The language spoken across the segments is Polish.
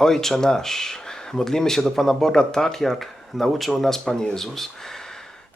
Ojcze nasz, modlimy się do Pana Boga tak, jak nauczył nas Pan Jezus.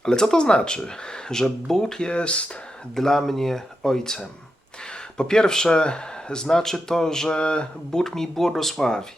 Ale co to znaczy, że Bóg jest dla mnie Ojcem? Po pierwsze, znaczy to, że Bóg mi błogosławi.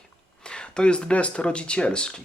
To jest gest rodzicielski,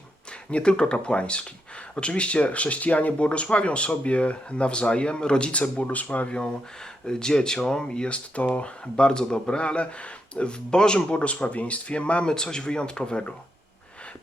nie tylko kapłański. Oczywiście chrześcijanie błogosławią sobie nawzajem, rodzice błogosławią y, dzieciom jest to bardzo dobre, ale w Bożym błogosławieństwie mamy coś wyjątkowego.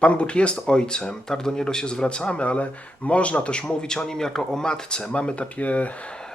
Pan Bóg jest ojcem, tak do niego się zwracamy, ale można też mówić o nim jako o matce. Mamy takie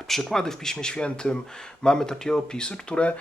przykłady w Piśmie Świętym, mamy takie opisy, które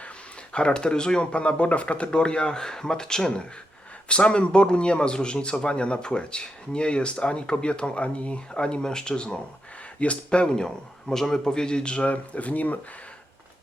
charakteryzują Pana Boga w kategoriach matczynych. W samym Bogu nie ma zróżnicowania na płeć. Nie jest ani kobietą, ani, ani mężczyzną. Jest pełnią. Możemy powiedzieć, że w nim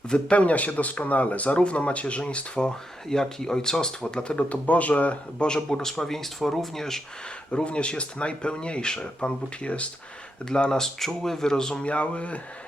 wypełnia się doskonale zarówno macierzyństwo, jak i ojcostwo. Dlatego to Boże, Boże błogosławieństwo również, również jest najpełniejsze. Pan Bóg jest dla nas czuły, wyrozumiały,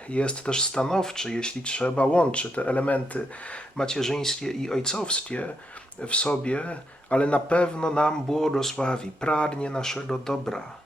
jest też stanowczy, jeśli trzeba, łączy te elementy macierzyńskie i ojcowskie w sobie, ale na pewno nam błogosławi, pragnie naszego dobra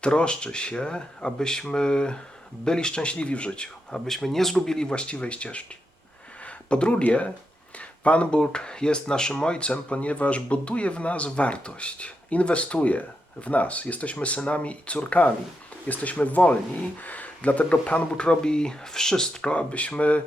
troszczy się, abyśmy byli szczęśliwi w życiu, abyśmy nie zgubili właściwej ścieżki. Po drugie, Pan Bóg jest naszym Ojcem, ponieważ buduje w nas wartość, inwestuje w nas. Jesteśmy synami i córkami, jesteśmy wolni, dlatego Pan Bóg robi wszystko, abyśmy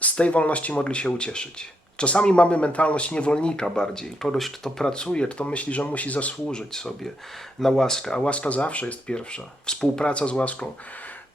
z tej wolności mogli się ucieszyć. Czasami mamy mentalność niewolnika bardziej, kogoś, kto pracuje, kto myśli, że musi zasłużyć sobie na łaskę, a łaska zawsze jest pierwsza. Współpraca z łaską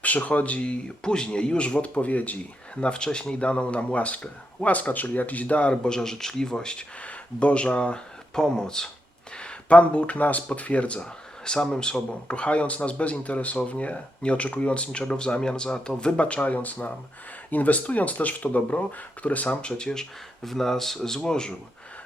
przychodzi później, już w odpowiedzi na wcześniej daną nam łaskę. Łaska, czyli jakiś dar, Boża życzliwość, Boża pomoc. Pan Bóg nas potwierdza samym sobą, kochając nas bezinteresownie, nie oczekując niczego w zamian za to, wybaczając nam, inwestując też w to dobro, które sam przecież w nas złożył.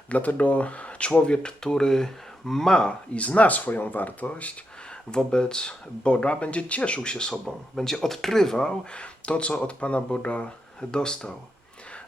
Dlatego człowiek, który ma i zna swoją wartość wobec Boga, będzie cieszył się sobą, będzie odkrywał to, co od Pana Boga dostał.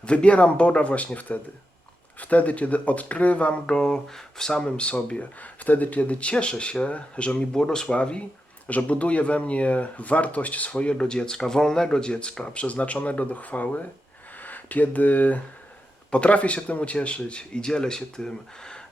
Wybieram Boga właśnie wtedy. Wtedy, kiedy odkrywam Go w samym sobie, wtedy, kiedy cieszę się, że mi błogosławi, że buduje we mnie wartość swojego dziecka, wolnego dziecka, przeznaczonego do chwały, kiedy potrafię się tym ucieszyć i dzielę się tym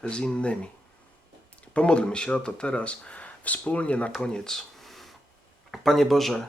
z innymi. Pomódlmy się o to teraz wspólnie na koniec. Panie Boże,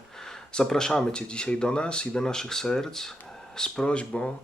zapraszamy Cię dzisiaj do nas i do naszych serc z prośbą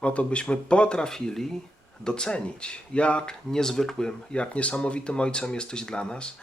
o to, byśmy potrafili docenić, jak niezwykłym, jak niesamowitym Ojcem jesteś dla nas,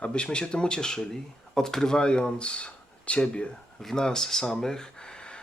abyśmy się tym ucieszyli, odkrywając Ciebie w nas samych,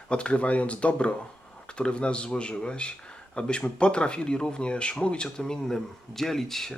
odkrywając dobro, które w nas złożyłeś, abyśmy potrafili również mówić o tym innym, dzielić się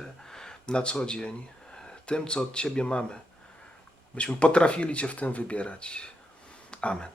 na co dzień tym, co od Ciebie mamy, byśmy potrafili Cię w tym wybierać. Amen.